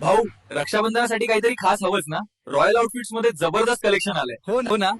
भाऊ रक्षाबंधनासाठी काहीतरी खास हवंच ना? रॉयल आउटफिट्समध्ये जबरदस्त कलेक्शन आलंय. हो ना. हो ना?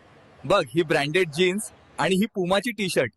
बघ ही ब्रँडेड जीन्स आणि ही पुमाची टी शर्ट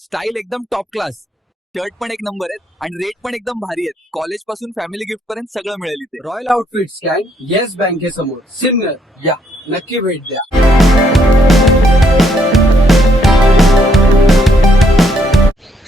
स्टाईल एकदम टॉप क्लास शर्ट पण एक नंबर आहेत आणि रेट पण एकदम भारी आहेत. कॉलेजपासून फॅमिली गिफ्ट पर्यंत सगळं मिळेल इथे. रॉयल आउटफिट्स गँग येस बँकेसमोर सिग्नल या. नक्की भेट द्या.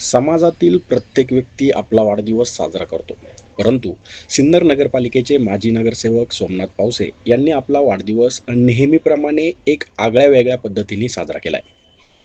समाजातील प्रत्येक व्यक्ती आपला वाढदिवस साजरा करतो. परंतु सिन्नर नगरपालिकेचे माजी नगरसेवक सोमनाथ पावसे यांनी आपला वाढदिवस नेहमीप्रमाणे एक आगळ्या वेगळ्या पद्धतीने साजरा केलाय.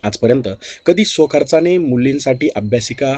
आजपर्यंत कधी स्वखर्चाने मुलींसाठी अभ्यासिका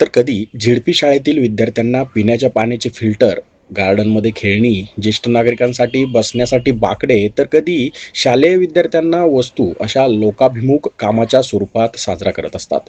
तर कधी झिडपी शाळेतील विद्यार्थ्यांना पिण्याच्या पाण्याचे फिल्टर गार्डनमध्ये खेळणी ज्येष्ठ नागरिकांसाठी बसण्यासाठी बाकडे तर कधी शालेय विद्यार्थ्यांना वस्तू अशा लोकाभिमुख कामाच्या स्वरूपात साजरा करत असतात.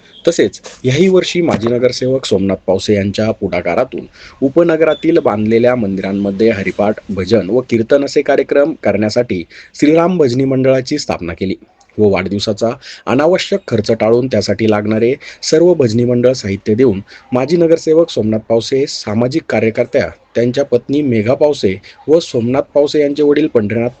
तसेच याही वर्षी माजी नगरसेवक सोमनाथ पावसे यांच्या पुढाकारातून उपनगरातील बांधलेल्या मंदिरांमध्ये हरिपाठ भजन व कीर्तन असे कार्यक्रम करण्यासाठी श्रीराम भजनी मंडळाची स्थापना केली. व वाढदिवसाचा अनावश्यक खर्च टाळून त्यासाठी लागणारे सर्व भजनी मंडळ साहित्य देऊन माजी नगरसेवक सोमनाथ पावसे सामाजिक कार्यकर्त्या त्यांच्या पत्नी मेघा पावसे व सोमनाथ पावसे यांचे वडील पंढरीनाथ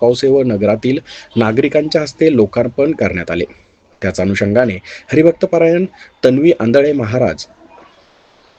पावसे व नगरातील नागरिकांच्या हस्ते लोकार्पण करण्यात आले. त्याच अनुषंगाने हरिभक्तपरायण तन्वी आंधळे महाराज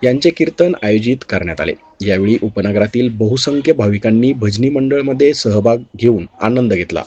यांचे कीर्तन आयोजित करण्यात आले. यावेळी उपनगरातील बहुसंख्य भाविकांनी भजनी मंडळमध्ये सहभाग घेऊन आनंद घेतला.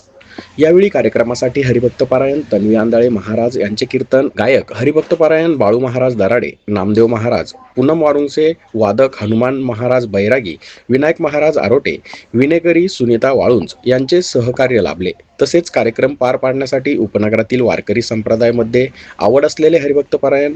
यावेळी कार्यक्रमासाठी हरिभक्तपारायण तन्वी आंधळे महाराज यांचे कीर्तन गायक हरिभक्तपारायण बाळू महाराज दराडे नामदेव महाराज पूनम वारुंगसे वादक हनुमान महाराज बैरागी विनायक महाराज आरोटे विनेकरी सुनीता वाळुंज यांचे सहकार्य लाभले. तसेच कार्यक्रम पार पाडण्यासाठी उपनगरातील वारकरी संप्रदायामध्ये आवड असलेले हरिभक्तपारायण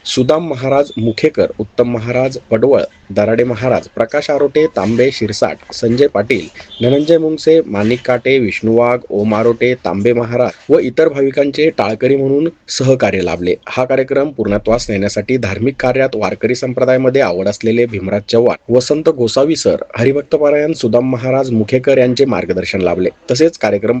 सुदाम महाराज मुखेकर उत्तम महाराज पडवळ दराडे महाराज प्रकाश आरोटे तांबे शिरसाट संजय पाटील धनंजय मुंगसे माणिक काटे विष्णू वाघ ओम आरोटे तांबे महाराज व इतर भाविकांचे टाळकरी म्हणून सहकार्य लाभले. हा कार्यक्रम पूर्णत्वास नेण्यासाठी धार्मिक कार्यात वारकरी संप्रदायामध्ये आवड असलेले भीमराज चव्हाण वसंत गोसावी सर हरिभक्तपारायण सुदाम महाराज मुखेकर यांचे मार्गदर्शन लाभले. तसेच कार्यक्रम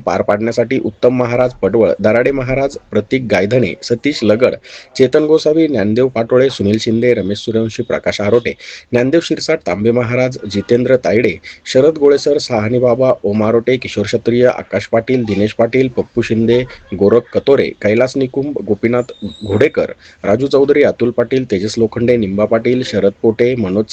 पार पाडण्यासाठी उत्तम महाराज पडवळ दराडे महाराज प्रतीक गायधने सतीश लगड चेतन गोसावी ज्ञानदेव पाटोळे सुनील शिंदे रमेश सूर्यवंशी प्रकाश आरोटे ज्ञानदेव शिरसाट तांबे महाराज जितेंद्र तायडे शरद गोळेसर साहनी बाबा ओमारोटे किशोर क्षत्रिय आकाश पाटील दिनेश पाटील पप्पू शिंदे गोरख कतोरे कैलास निकुंभ गोपीनाथ घोडेकर राजू चौधरी अतुल पाटील तेजस लोखंडे निंबा पाटील शरद पोटे मनोज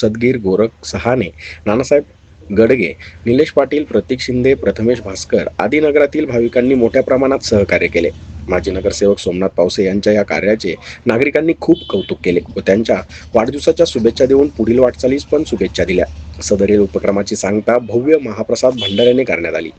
सदगीर गोरख सहाने नानासाहेब गडगे निलेश पाटील प्रतीक शिंदे प्रथमेश भास्कर आदी नगरातील भाविकांनी मोठ्या प्रमाणात सहकार्य केले. माजी नगरसेवक सोमनाथ पावसे यांच्या या कार्याचे नागरिकांनी खूप कौतुक केले व त्यांच्या वाढदिवसाच्या शुभेच्छा देऊन पुढील वाटचालीस पण शुभेच्छा दिल्या. सदरील उपक्रमाची सांगता भव्य महाप्रसाद भंडाऱ्याने करण्यात आली.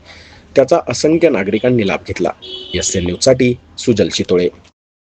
त्याचा असंख्य नागरिकांनी लाभ घेतला. एस एन न्यूजसाठी सुजल शितोळे.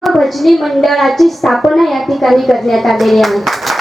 भजनी मंडळाची स्थापना या ठिकाणी करण्यात आलेली आहे.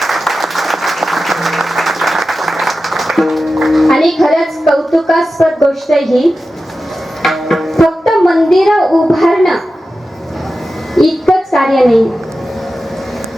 आणि खरंच कौतुकास्पद गोष्ट ही फक्त मंदिर उभारणं कार्य नाही.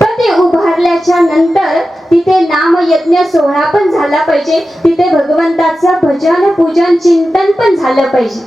पण ते उभारल्याच्या नंतर तिथे नामयज्ञ सोहळा पण झाला पाहिजे. तिथे भगवंताचं भजन पूजन चिंतन पण झालं पाहिजे.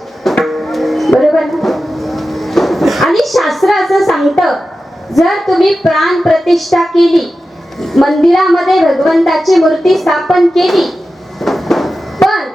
बरोबर आणि शास्त्र असं सांगतं जर तुम्ही प्राण प्रतिष्ठा केली मंदिरामध्ये भगवंताची मूर्ती स्थापन केली पण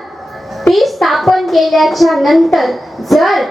ती स्थापन केल्याच्यानंतर जर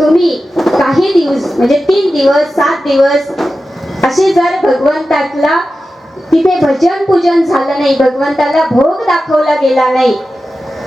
तुम्ही काही दिवस म्हणजे तीन दिवस सात दिवस असे जर भगवंताला तिथे भजन पूजन झालं नाही भगवंताला भोग दाखवला गेला नाही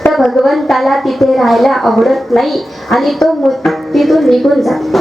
तर भगवंताला तिथे राहायला आवडत नाही आणि तो तिथून निघून जातो.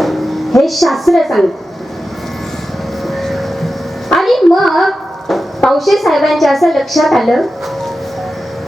हे शास्त्र सांगत. आणि मग पावशे साहेबांच्या असं लक्षात आलं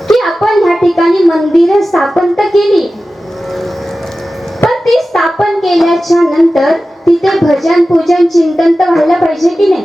की आपण ह्या ठिकाणी मंदिर स्थापन तर केली ती स्थापन केल्याच्यानंतर तिथे भजन पूजन चिंतन तर व्हायला पाहिजे की नाही?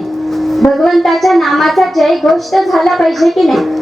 भगवंताच्या नामाचा जय घोष तर झाला पाहिजे की नाही?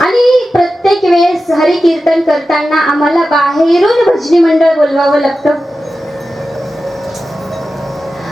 आणि प्रत्येक वेळेस हरी कीर्तन करताना आम्हाला बाहेरून भजनी मंडळ बोलवावं लागतं.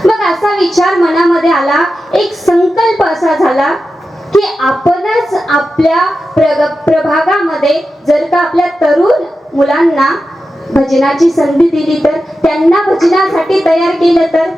मग असा विचार मनामध्ये आला एक संकल्प असा झाला की आपणच आपल्या प्रभागामध्ये जर का आपल्या तरुण मुलांना भजनाची संधी दिली तर त्यांना भजनासाठी तयार केलं तर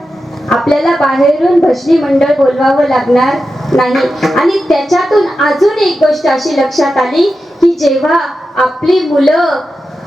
आपल्याला बाहेरून भजनी मंडळ बोलवावं लागणार नाही. आणि त्याच्यातून अजून एक गोष्ट अशी लक्षात आली की जेव्हा आपली मुलं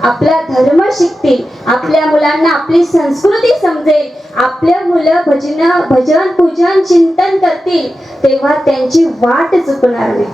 आपला धर्म शिकतील आपल्या मुलांना आपली संस्कृती समजेल आपल्या मुलं भजन भजन पूजन चिंतन करतील तेव्हा त्यांची वाट चुकणार नाही.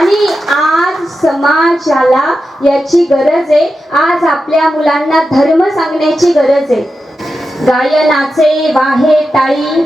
आणि आज समाजाला याची गरज आहे. आज आपल्या मुलांना धर्म सांगण्याची गरज आहे. गायनाचे वाहे टाळी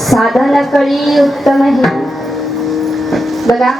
साधन कळी उत्तम हे बघा.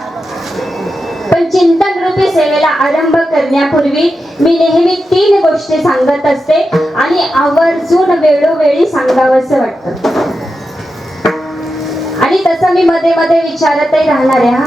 पण चिंतन रूपी सेवेला आरंभ करण्यापूर्वी मी नेहमी तीन गोष्टी सांगत असते आणि आवर्जून वेळोवेळी सांगावंसं वाटतं. आणि तसं मी मध्ये मध्ये विचारतही राहणार आहे हा.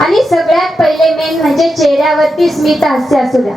आणि सगळ्यात पहिले मेन म्हणजे चेहऱ्यावरती स्मित हास्य असू द्या.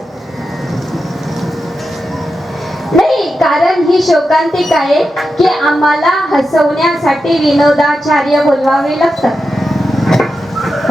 नाही कारण ही शोकांतिक आहे की आम्हाला हसवण्यासाठी विनोदाचार्य बोलवावे लागतात.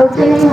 ओके नाही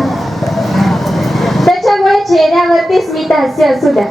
त्याच्यामुळे चेहऱ्यावरती स्मित हास्य असू द्या.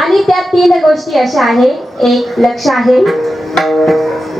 आणि त्या तीन गोष्टी अशा आहे. एक लक्ष आहे.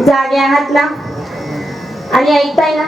जागे आहात ना? आणि ऐकताय ना?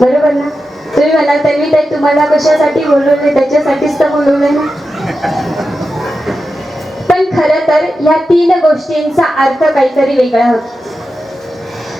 बरोबर ना? तुम्ही म्हणाल तन्वी ताई तुम्हाला कशासाठी बोलवले त्याच्यासाठीच तर बोलवले ना. पण खर तर या तीन गोष्टींचा अर्थ काहीतरी वेगळा होतो.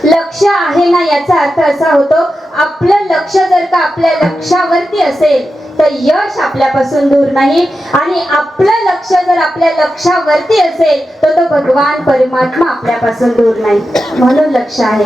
लक्ष आहे ना याचा अर्थ असा होतो आपलं लक्ष जर का आपल्या लक्षावरती असेल तर यश आपल्यापासून दूर नाही. आणि आपलं लक्ष जर आपल्या लक्षावरती असेल तर तो भगवान परमात्मा आपल्यापासून दूर नाही. म्हणून लक्ष आहे.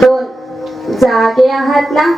दोन जागे आहात ना?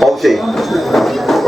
पावसे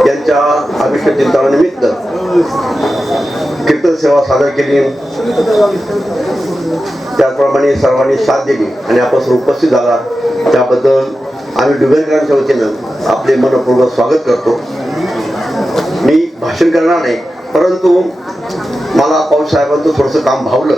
यांच्या अभिष्ट चिंतनानिमित्त कीर्तन सेवा सादर केली. त्याचप्रमाणे सर्वांनी साथ दिली आणि आपण सर्व उपस्थित झाला. त्याबद्दल आम्ही डुबेकरांच्या वतीनं आपले मनपूर्वक स्वागत करतो. मी भाषण करणार नाही परंतु मला पाऊस साहेबांचं थोडंसं काम भावलं.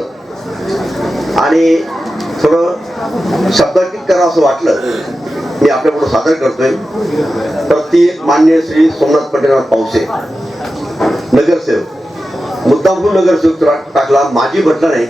आणि थोडं शब्दांकित करा असं वाटलं मी आपल्यापुढे सादर करतोय. प्रति मान्य श्री सोमनाथ पटेलनाथ पावसे नगरसेवक. मुद्दामहून नगरसेवक टाकला. माझी म्हटलं नाही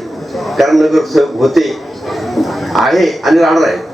कारण नगरसेवक होते आहे आणि राहणार आहे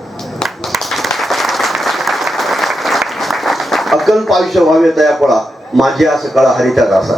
अकल्प आयुष्य व्हावे तया पळा. माझे असं कळा हरिता दासा.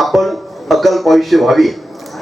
आपण अकल्प आयुष्य व्हावी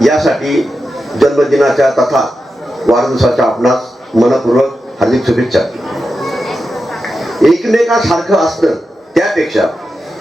यासाठी जन्मदिनाच्या तथा वाढदिवसाच्या आपणास मनपूर्वक हार्दिक शुभेच्छा. एकमेकासारखं असणं त्यापेक्षा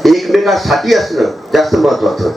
एकमेकासाठी असणं जास्त महत्वाचं.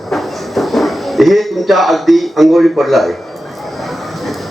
हे तुमच्या अगदी अंगोळी पडलं आहे.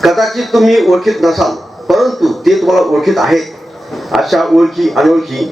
कदाचित तुम्ही ओळखीत नसाल परंतु ते तुम्हाला ओळखीत आहेत. अशा ओळखी अनोळखी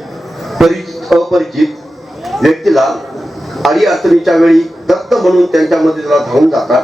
परिचित अपरिचित व्यक्तीला अडी अडचणीच्या वेळी दत्त म्हणून त्यांच्या मदतीला धावून जातात.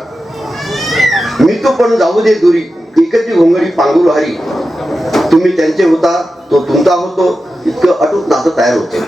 तो पण जाऊ दे दुरी. एकची घोंगडी पांगुर हरी. तुम्ही त्यांचे होता तो तुमचा होतो. इतकं अटूट नातं तयार होते.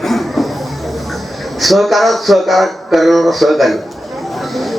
सहकारात सहकार करणारा सहकारी.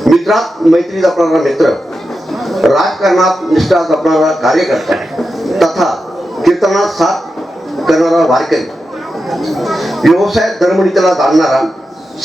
मित्रात मैत्री जपणारा मित्र. राजकारणात निष्ठा जपणारा कार्यकर्ता. तथा कीर्तनात साथ करणारा वारकरी. व्यवसायात धर्मनीतीला जाणणारा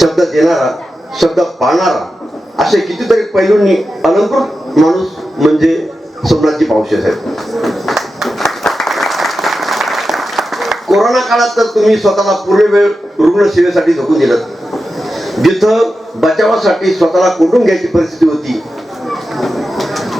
शब्द देणारा शब्द पाळणारा असे कितीतरी पैलूंनी अलंकृत माणूस म्हणजे सोमनाथजी पावशे साहेब. कोरोना काळात तर तुम्ही स्वतःला पूर्ण वेळ रुग्णसेवेसाठी झोकून दिलं. जिथं बचावासाठी स्वतःला कोंडून घ्यायची परिस्थिती होती.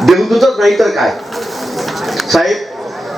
देवदूतच नाही तर काय? साहेब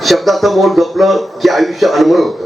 शब्दाचं मोल जपलं की आयुष्य अनमोल होतं.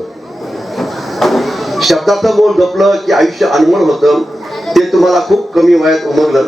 शब्दाचं मोल जपलं की आयुष्य अनमोल होतं ते तुम्हाला खूप कमी वयात उमरलं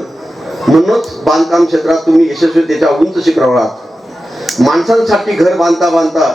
म्हणूनच बांधकाम क्षेत्रात तुम्ही यशस्वीतेच्या उंच शिखरावर आहात. माणसांसाठी घर बांधता बांधता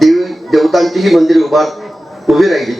देवी देवतांचीही मंदिरे उभार उभी राहिली.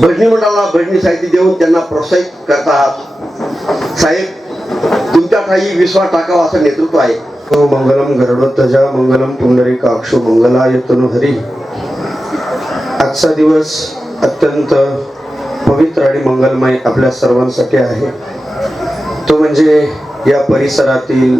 भजनी मंडळाला भजनी साहित्य देऊन त्यांना प्रोत्साहित करता आहात. साहेब तुमच्या ठाई विश्वास टाकावा असं नेतृत्व आहे. हो, मंगलम गरुडध्वजा मंगलम पुंडरीकाक्षो मंगलाय तनुहरी आजचा दिवस अत्यंत पवित्र आणि मंगलमय आपल्या सर्वांसाठी आहे. तो म्हणजे या परिसरातील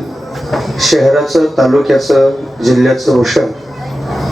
शहराचं तालुक्याचं जिल्ह्याचं रोशन.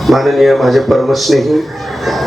माननीय माझे परमस्नेही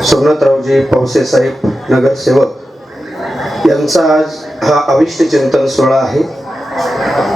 सोमनाथरावजी पावसे साहेब नगरसेवक यांचा आज हा अविष्ट चिंतन सोहळा आहे.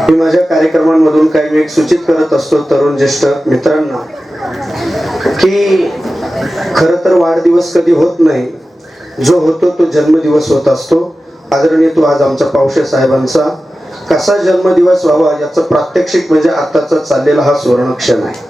मी माझ्या कार्यक्रमांमधून काही मी एक सूचित करत असतो तरुण ज्येष्ठ मित्रांना की खर तर वाढदिवस कधी होत नाही. जो होतो तो जन्मदिवस होत असतो. आदरणीय तो आज आमचा पावशे साहेबांचा कसा जन्मदिवस व्हावा याचं प्रात्यक्षिक म्हणजे आताचा चाललेला हा सुवर्ण क्षण आहे.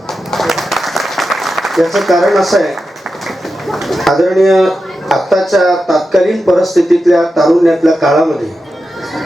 याचं कारण असं आहे आदरणीय आत्ताच्या तात्कालीन परिस्थितीतल्या तारुण्यातल्या काळामध्ये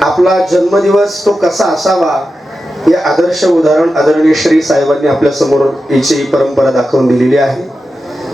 आपला जन्मदिवस तो कसा असावा हे आदर्श उदाहरण आदरणीय श्री साहेबांनी आपल्यासमोर याची परंपरा दाखवून दिलेली आहे.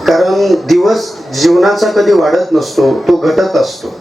कारण दिवस जीवनाचा कधी वाढत नसतो तो घटत असतो.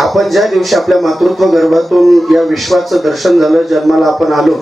आपण ज्या दिवशी आपल्या मातृत्व गर्भातून या विश्वाचं दर्शन झालं जन्माला आपण आलो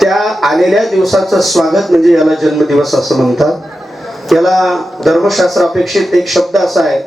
त्या आलेल्या दिवसाचं स्वागत म्हणजे याला जन्मदिवस असं म्हणतात. याला धर्मशास्त्र अपेक्षित एक शब्द असा आहे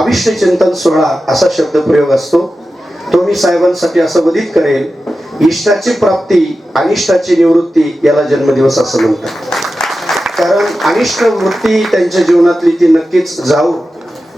अविष्ट चिंतन सोहळा असा शब्द प्रयोग असतो. तो मी साहेबांसाठी असं वधित करेल इष्टाची प्राप्ती अनिष्टाची निवृत्ती याला जन्मदिवस असं म्हणतात. कारण अनिष्ट वृत्ती त्यांच्या जीवनातली ती नक्कीच जाऊ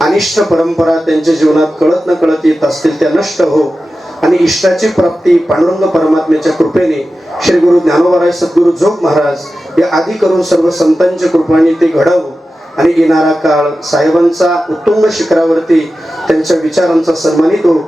अनिष्ट परंपरा त्यांच्या जीवनात कळत न कळत येत असतील त्या नष्ट हो. आणि इष्टाची प्राप्ती पांडुरंग परमात्म्याच्या कृपेने श्री गुरु ज्ञानोबाराय सद्गुरु जोग महाराज या आधी करून सर्व संतांच्या कृपाने ते घडावं. आणि येणारा काळ साहेबांचा उत्तुंग शिखरावरती त्यांच्या विचारांचा सन्मानित हो.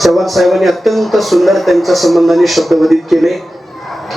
चव्हाण साहेबांनी अत्यंत सुंदर त्यांच्या संबंधाने शब्दवधित केले.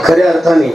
खऱ्या अर्थाने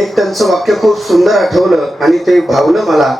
एक त्यांचं वाक्य खूप सुंदर आठवलं आणि ते भावलं मला.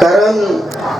कारण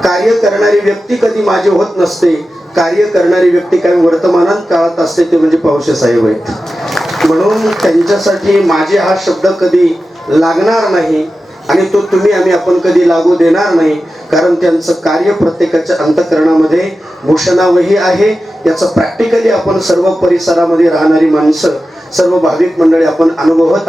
कार्य करणारी व्यक्ती कधी माझी होत नसते. कार्य करणारी व्यक्ती काय वर्तमानात काळात असते ते म्हणजे पावशे साहेब आहेत. म्हणून त्यांच्यासाठी माझे हा शब्द कधी लागणार नाही आणि तो तुम्ही आम्ही आपण कधी लागू देणार नाही. कारण त्यांचं कार्य प्रत्येकाच्या अंतकरणामध्ये भूषणावही आहे. याचं प्रॅक्टिकली आपण सर्व परिसरामध्ये राहणारी माणसं सर्व भाविक मंडळी आपण अनुभवत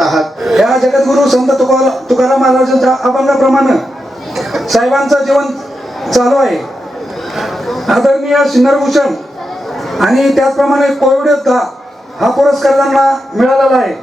आहात. या जगद्गुरु संत तुका तुकाराम महाराजांच्या अभंगाप्रमाणे साहेबांचं जीवन चालू आहे. आदरणीय सिन्नरभूषण आणि त्याचप्रमाणे कोविडला हा पुरस्कार त्यांना मिळालेला आहे.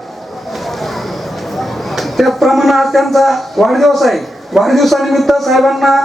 त्याचप्रमाणे आज त्यांचा वाढदिवस आहे. वाढदिवसानिमित्त साहेबांना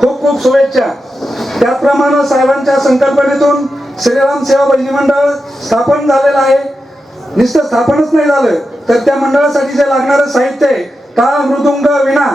खूप खूप शुभेच्छा. त्याचप्रमाणे साहेबांच्या संकल्पनेतून श्रीराम सेवा भजनी मंडळ स्थापन झालेलं आहे. नुसतं स्थापनच नाही झालं तर त्या मंडळासाठी जे लागणारं साहित्य आहे टाळ मृदुंग विना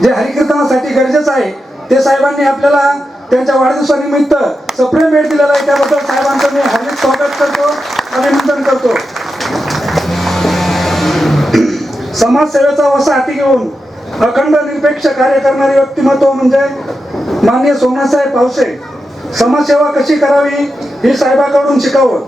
जे हरिकीर्तनासाठी गरजेचं आहे ते साहेबांनी आपल्याला त्यांच्या वाढदिवसानिमित्त सप्रेम भेट दिलेला आहे. त्याबद्दल साहेबांचं मी हार्दिक स्वागत करतो अभिनंदन करतो. समाजसेवेचा वसा हाती घेऊन अखंड निरपेक्ष कार्य करणारे व्यक्तिमत्व म्हणजे माननीय सोमनाथसाहेब पावसे समाजसेवा कशी करावी ही साहेबाकडून शिकावं.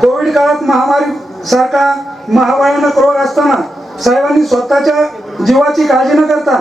कोविड काळात महामारी सारखा महाभयानक रोग असताना साहेबांनी स्वतःच्या जीवाची काळजी न करता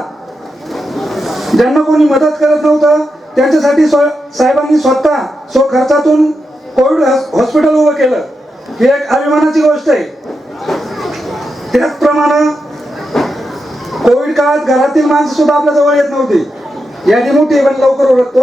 ज्यांना कोणी मदत करत नव्हतं त्यांच्यासाठी स्व- साहेबांनी स्वतः स्व खर्चातून कोविड हॉस्पिटल उभं केलं. ही एक अभिमानाची गोष्ट आहे. त्याचप्रमाणे कोविड काळात घरातील माणसं सुद्धा आपल्या जवळ येत नव्हती. यादी मोठी पण लवकर ओळखतो.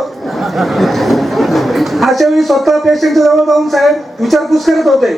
अशा वेळी स्वतः पेशंटच्या जवळ जाऊन साहेब विचारपूस करत होते.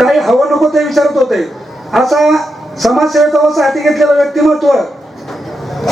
काही हवं नको ते विचारत होते. असा समाजसेवेचा साठी हाती घेतलेलं व्यक्तिमत्व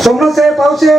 सोमनाथसाहेब पावसे.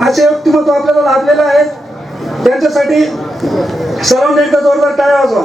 असे व्यक्तिमत्व आपल्याला लाभलेलं आहे. त्यांच्यासाठी सर्वांनी एकदा जोरदार टाळ्या वाजवा.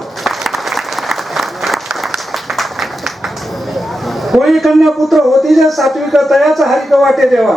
कोळी कन्या पुत्र होती जे सात्विक तयाचा हरिक वाटे देवा.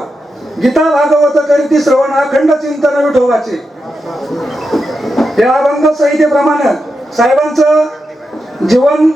गीता भागवत करीती श्रवण अखंड चिंतन विठोबाचे. या अभंग संहितेप्रमाणे साहेबांचं जीवन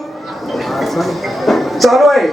चालू आहे.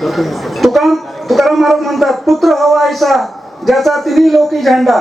तुकाराम तुकाराम महाराज म्हणतात पुत्र हवा ऐसा ज्याचा तिन्ही लोकी झेंडा.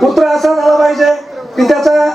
पुत्र असा झाला पाहिजे की त्याचा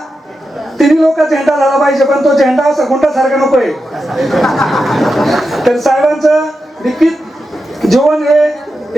तिन्ही लोक झेंडा झाला पाहिजे पण तो झेंडा असा गुंडासारखा नकोय. तर साहेबांचं लिखित जीवन हे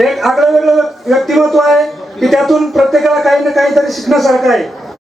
एक आगळं वेगळं व्यक्तिमत्व आहे की त्यातून प्रत्येकाला काही ना काहीतरी शिकण्यासारखं आहे.